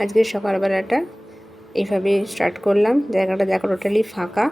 আজকে সকালবেলাটা এইভাবে স্টার্ট করলাম। জায়গাটা দেখো টোটালি ফাঁকা।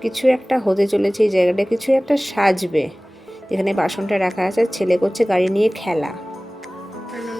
কিছু একটা হতে চলেছে এই জায়গাটা, কিছু একটা সাজবে। যেখানে বাসনটা রাখা আছে, ছেলে করছে গাড়ি নিয়ে খেলা।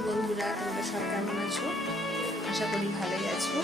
বন্ধুরা, তোমরা সব কেমন আছো? আশা করি ভালোই আছো।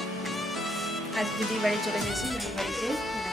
আজ দিদির বাড়ি চলে গেছি, দিদির বাড়িতে।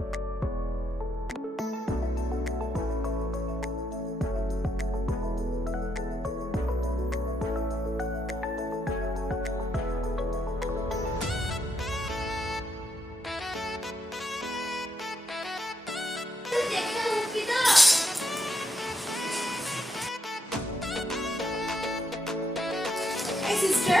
Hey, sister.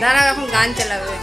দাঁড়াও এখন গান চালাবে।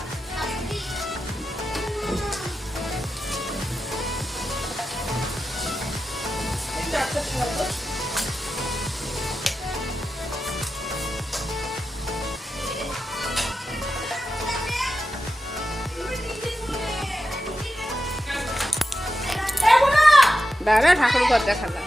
দাঁড়া ঠাকুর ঘর দেখালাম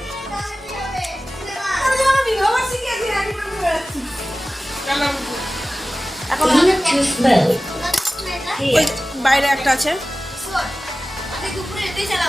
ওই বাইরে একটা আছে।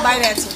বাইরে আছে।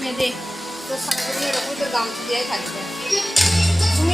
মেয়েদে তোর সারাদিন এরকম তো গামছা দিয়ে থাকবে।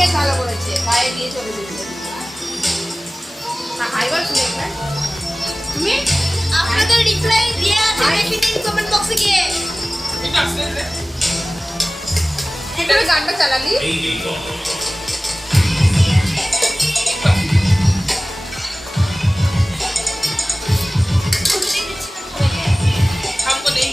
আর ভালো করেছে গায়ে দিয়ে চলে যেতে হাইবার তুমি তুমি? আপনাদের রিপ্লাই দিয়ে আছে দেখি কমেন্ট বক্সে গিয়ে। এটা গানটা চালালি?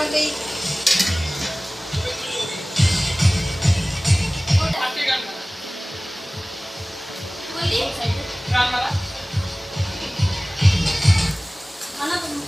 মতোই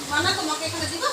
খানা তোমাকে এখানে দিব।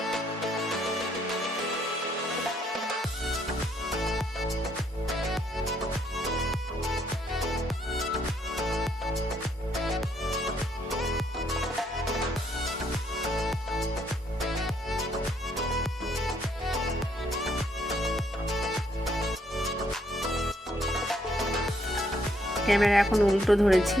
ক্যামেরা এখন উল্টো ধরেছি,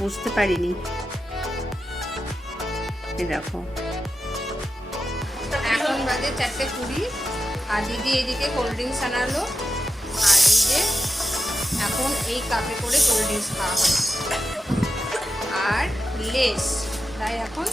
বুঝতে পারিনি। দেখো। এখন বাজে চারটে কুড়ি, আর দিদি এদিকে কোল্ড ড্রিঙ্কস আনালো, আর এই যে এখন এই কাপে করে কোল্ড ড্রিঙ্কস খাওয়া আর লেস, তাই এখন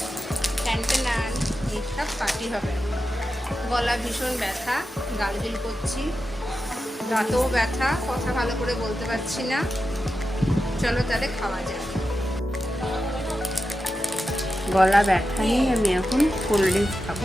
ট্যান্টেনান এই কাপ পার্টি হবে। গলা ভীষণ ব্যথা গালবিল করছি। দাঁতেও ব্যথা, কথা ভালো করে বলতে পারছি না। চলো তাহলে খাওয়া যাক গলা ব্যথা নিয়ে আমি এখন কোল্ড ড্রিঙ্কস খাব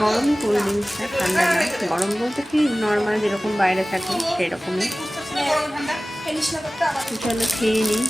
গরম কোল্ড ড্রিঙ্কসটা ঠান্ডা না গরম বলতে কি নর্মাল যেরকম বাইরে থাকে সেরকমই চলো খেয়ে নিই।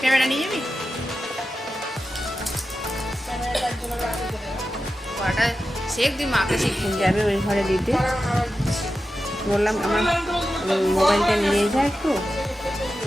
ক্যামেরা নিয়ে যাবি। কটা শেখ দি মাকে শিখে যাবে ওই ঘরে দিতে। বললাম, আমার মোবাইলটা নিয়ে যা একটু।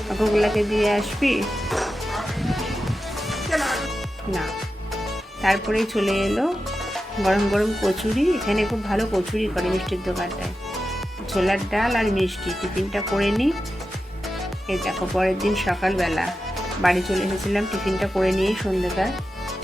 কাকুগুলাকে দিয়ে আসবি? না। তারপরেই চলে এলো গরম গরম কচুরি। এখানে খুব ভালো কচুরি করে মিষ্টির দোকানটায়। ছোলার ডাল আর মিষ্টি, টিফিনটা করে নিই এই দেখো, পরের দিন সকালবেলা বাড়ি চলে এসেছিলাম, টিফিনটা করে নিয়েই সন্ধ্যেকার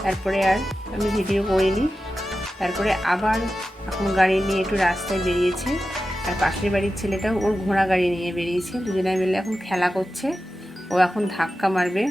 তারপরে আর আমি ভিডিও করিনি। তারপরে আবার এখন গাড়ি নিয়ে একটু রাস্তায় বেরিয়েছে। আর পাশের বাড়ির ছেলেটাও ওর ঘোড়া গাড়ি নিয়ে বেরিয়েছে। দুজনে মিলে এখন খেলা করছে। ও এখন ধাক্কা মারবে।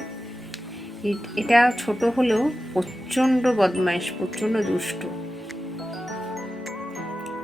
এটা ছোট হলেও প্রচণ্ড বদমাইশ, প্রচণ্ড দুষ্টু।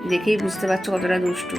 দেখেই বুঝতে পারছ কতটা দুষ্টু।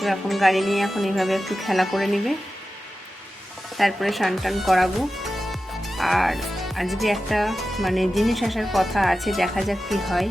তো এখন গাড়ি নিয়ে এখন এভাবে একটু খেলা করে নেবে। তারপরে স্নান টান করাবো। আর আজকে একটা মানে জিনিস আসার কথা আছে, দেখা যাক কি হয়।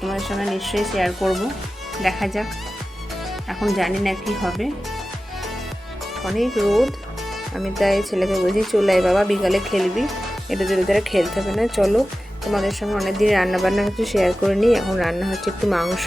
তোমাদের সঙ্গে নিশ্চয়ই শেয়ার করব, দেখা যাক। এখন জানি না কি হবে। অনেক রোদ। আমি তাই ছেলেকে বলছি, চলে আয় বাবা, বিকালে খেলবি। এটা জোরে ধরে খেলতে হবে না, চলো। তোমাদের সঙ্গে অনেক দিন রান্না বান্না কিছু শেয়ার করে নিই। এখন রান্না হচ্ছে একটু মাংস।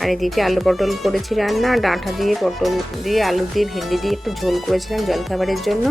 আর এদিকে আলু পটল করেছি রান্না। ডাঁটা দিয়ে পটল দিয়ে, আলু দিয়ে, ভেন্ডি দিয়ে একটু ঝোল করেছিলাম জলখাবারের জন্য।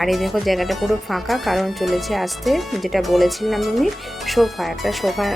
আর এই দেখো জায়গাটা পুরো ফাঁকা, কারণ চলেছে আসতে, যেটা বলেছিলাম আমি, সোফা। একটা সোফা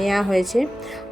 নেওয়া হয়েছে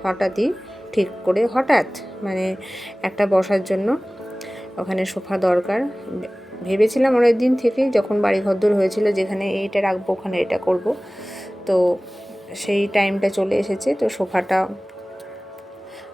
হঠাৎই, ঠিক করে হঠাৎ মানে একটা বসার জন্য। ওখানে সোফা দরকার। ভেবেছিলাম অনেক দিন থেকেই যখন বাড়ি ঘরদোর হয়েছিল যেখানে এইটা রাখব, ওখানে এটা করব। তো সেই টাইমটা চলে এসেছে। তো সোফাটা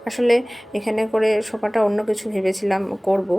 আসলে এখানে করে সোফাটা অন্য কিছু ভেবেছিলাম করব।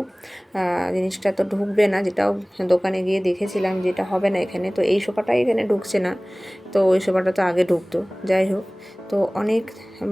জিনিসটা তো ঢুকবে না, যেটাও দোকানে গিয়ে দেখেছিলাম যেটা হবে না এখানে। তো এই সোফাটাই এখানে ঢুকছে না, তো ওই সোফাটা তো আগে ঢুকতো। যাই হোক, তো অনেক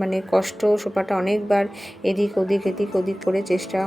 মানে কষ্ট সোফাটা অনেকবার এদিক ওদিক এদিক ওদিক করে চেষ্টা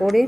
করে।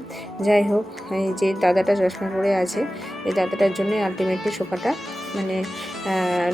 যাই হোক, এই যে দাদাটা চশমা পরে আছে, এই দাদাটার জন্যই আলটিমেটলি সোফাটা মানে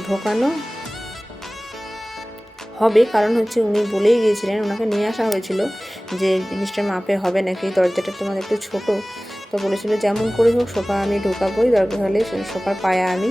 ঢোকানো। হবে, কারণ হচ্ছে উনি বলেই গিয়েছিলেন, ওনাকে নিয়ে আসা হয়েছিল যে জিনিসটা মাপে হবে নাকি, দরজাটা তোমার একটু ছোট। তো বলেছিল, যেমন করে হোক, সোফা আমি ঢোকাবোই, দরকার হলে সোফার পায়া আমি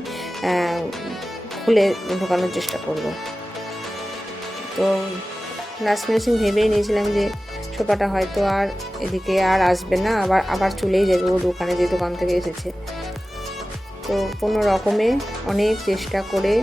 খুলে ঢোকানোর চেষ্টা করব। তো লাস্ট ফিনিশিং ভেবেই নিয়েছিলাম যে সোফাটা হয়তো আর এদিকে আর আসবে না, আবার আবার চলেই যাবে, ও দোকানে যে দোকান থেকে এসেছে। তো কোনো রকমে অনেক চেষ্টা করে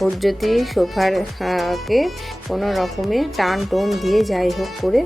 হুজ্জতি সোফার আহ, কে কোনো রকমে টান টোন দিয়ে যাই হোক করে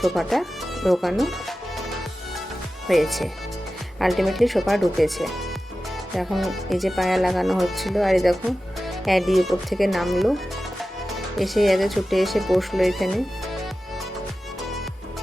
সোফাটা ঢোকানো হয়েছে। আলটিমেটলি সোফা ঢুকেছে। এখন এই যে পায়া লাগানো হচ্ছিল আর দেখো অ্যাডি উপর থেকে নামলো। এসে আগে ছুটে এসে বসল এখানে।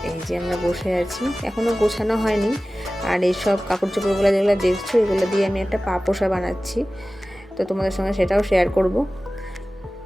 এই যে আমরা বসে আছি। এখনও গোছানো হয়নি। আর এইসব কাপড় চোপড়গুলো যেগুলো দেখছ এগুলো দিয়ে আমি একটা পাপোশা বানাচ্ছি। তো তোমাদের সঙ্গে সেটাও শেয়ার করব।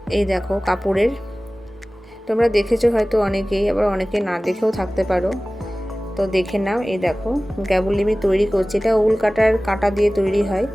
এই দেখো, কাপড়ের। তোমরা দেখেছ হয়তো অনেকেই, আবার অনেকে না দেখেও থাকতে পারো। তো দেখে নাও, এই দেখো গ্যাবুলিমি তৈরি করছি। এটা উল কাটার কাটা দিয়ে তৈরি হয়।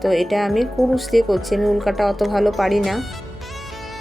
তো এটা আমি কুরুশ দিয়ে করছি। আমি উল কাটা অত ভালো পারি না।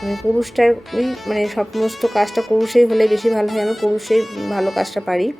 আমি কুরুশটার মানে সমস্ত কাজটা কুরুশেই হলে বেশি ভালো হয়। আমি কুরুশেই ভালো কাজটা পারি।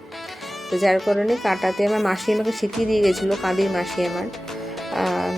তো যার কারণে কাটাতে আমার মাসি আমাকে শিখিয়ে দিয়ে গেছিল, কাঁদির মাসি আমার।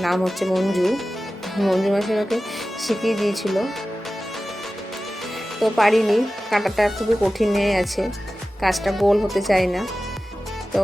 নাম হচ্ছে মঞ্জু। মঞ্জু মাসি শিখিয়ে দিয়েছিল। তো পারিনি, কাঁটাটা খুবই কঠিন হয়ে আছে, কাজটা গোল হতে চায় না। তো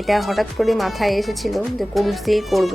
এটা হঠাৎ করে মাথায় এসেছিল যে কুরুশ দিয়েই করব।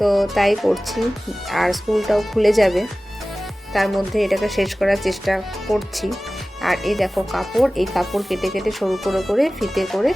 তো তাই করছি, আর স্কুলটাও খুলে যাবে। তার মধ্যে এটাকে শেষ করার চেষ্টা করছি। আর এই দেখো কাপড়, এই কাপড় কেটে কেটে সরু করে করে ফিতে করে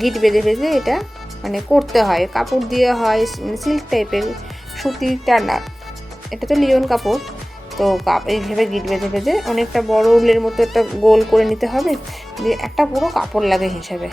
গিট বেঁধে বেঁধে এটা মানে করতে হয়। কাপড় দিয়ে হয় সিল্ক টাইপের সুতিটা না এটা তো লিওন কাপড় তো কাপ এইভাবে গিট বেঁধে বেঁধে অনেকটা বড় উলের মতো একটা গোল করে নিতে হবে। দিয়ে একটা পুরো কাপড় লাগে হিসাবে।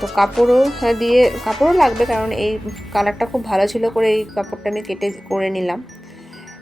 তো কাপড়ও হ্যাঁ, দিয়ে কাপড়ও লাগবে কারণ এই কালারটা খুব ভালো ছিল করে এই কাপড়টা আমি কেটে করে নিলাম।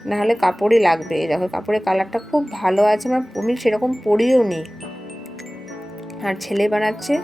নাহলে কাপড়ই লাগবে। দেখো কাপড়ের কালারটা খুব ভালো আছে। আমার আমি সেরকম পরিও নি। আর ছেলে বানাচ্ছে।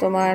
তোমার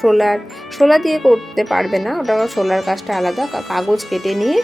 সোলার, সোলা দিয়ে করতে পারবে না। ওটা সোলার কাজটা আলাদা। কাগজ কেটে নিয়ে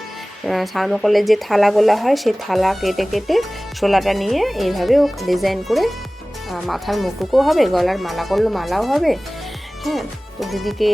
থার্মোকলের যে থালাগুলো হয় সেই থালা কেটে কেটে শোলাটা নিয়ে এইভাবে ও ডিজাইন করে মাথার মুটুকও হবে, গলার মালা করলে মালাও হবে। হ্যাঁ তো দিদিকে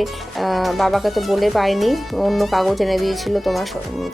বাবাকে তো বলে পাইনি, অন্য কাগজ এনে দিয়েছিল তোমার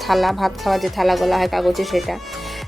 থালা, ভাত খাওয়া যে থালা থালাগুলো হয় কাগজে সেটা।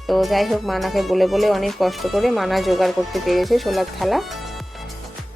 তো যাই হোক, মানাকে বলে বলে অনেক কষ্ট করে মানা জোগাড় করতে পেরেছে শোলার থালা।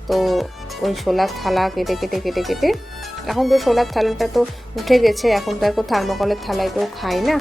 তো ওই শোলার থালা কেটে কেটে কেটে কেটে। এখন তো শোলার থালাটা তো উঠে গেছে, এখন তো আর কেউ থার্মোকলের থালায় কেউ খায় না।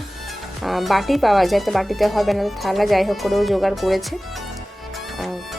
বাটি পাওয়া যায়, তো বাটিতে হবে না তো থালা যাই হোক করেও জোগাড় করেছে।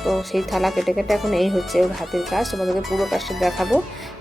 তো সেই থালা কেটে কেটে এখন এই হচ্ছে ওর হাতের কাজ, তোমাদেরকে পুরো কাজটা দেখাবো।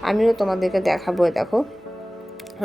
আমিও তোমাদেরকে দেখাবো দেখো।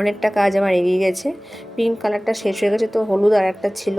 অনেকটা কাজ আমার এগিয়ে গেছে। পিঙ্ক কালারটা শেষ হয়ে গেছে, তো হলুদ আর একটা ছিল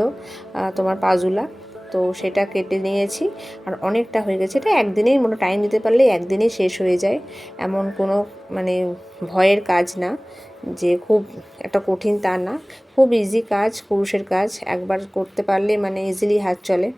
তোমার পাজুলা। তো সেটা কেটে নিয়েছি। আর অনেকটা হয়ে গেছে। এটা একদিনেই মনে টাইম দিতে পারলে একদিনেই শেষ হয়ে যায়। এমন কোনো মানে ভয়ের কাজ না যে খুব একটা কঠিন তা না। খুব ইজি কাজ, পুরুষের কাজ। একবার করতে পারলে মানে ইজিলি হাত চলে।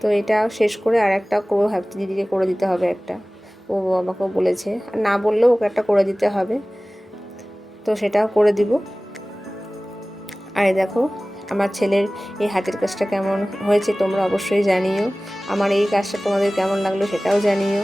তো এটা শেষ করে আর একটা করে ভাবছি দিদিকে করে দিতে হবে একটা। ও আমাকেও বলেছে। আর না বললেও ওকে একটা করে দিতে হবে। তো সেটাও করে দিব। আর দেখো আমার ছেলের এই হাতের কাজটা কেমন হয়েছে তোমরা অবশ্যই জানিও। আমার এই কাজটা তোমাদের কেমন লাগল সেটাও জানিও।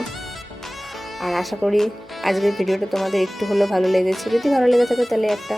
আর আশা করি আজকের ভিডিওটা তোমাদের একটু হলেও ভালো লেগেছে। যদি ভালো লেগে থাকে তাহলে একটা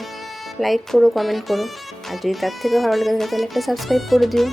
লাইক করো কমেন্ট করো। আর যদি তার থেকে ভালো লেগে থাকে তাহলে একটা সাবস্ক্রাইব করে দিও।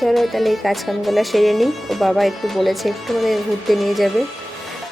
চলো তাহলে এই কাজ কামগুলো সেরে নিই। ও বাবা একটু বলেছে একটু মানে ঘুরতে নিয়ে যাবে।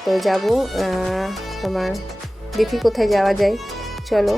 তো যাব তোমার দেখি কোথায় যাওয়া যায়? চলো।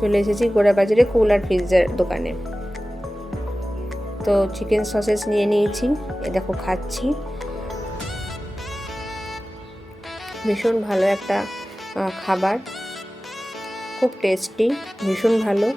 চলে এসেছি গোড়াবাজারে কুলার পিৎজার দোকানে। তো চিকেন সসেস নিয়ে নিয়েছি, এ দেখো খাচ্ছি। ভীষণ ভালো একটা খাবার। খুব টেস্টি ভীষণ ভালো।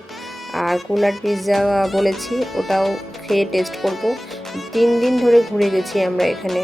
আর কুলার পিৎজা বলেছি, ওটাও খেয়ে টেস্ট করব। তিন দিন ধরে ঘুরে গেছি আমরা এখানে।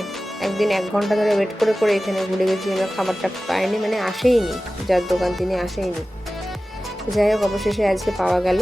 একদিন এক ঘণ্টা ধরে ওয়েট করে করে এখানে ঘুরে গেছি আমরা খাবারটা পাইনি মানে আসেইনি। যার দোকান তিনি আসেইনি। যাই হোক, অবশেষে আজকে পাওয়া গেল।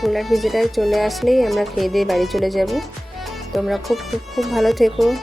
কুলার ভিজিটার চলে আসলেই আমরা খেয়ে দিয়ে বাড়ি চলে যাব। তোমরা খুব খুব খুব ভালো থেকো।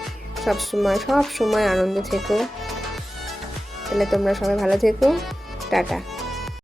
সব সময় সব সময় আনন্দ থেকো। তাহলে তোমরা সবাই ভালো থেকো। টাটা।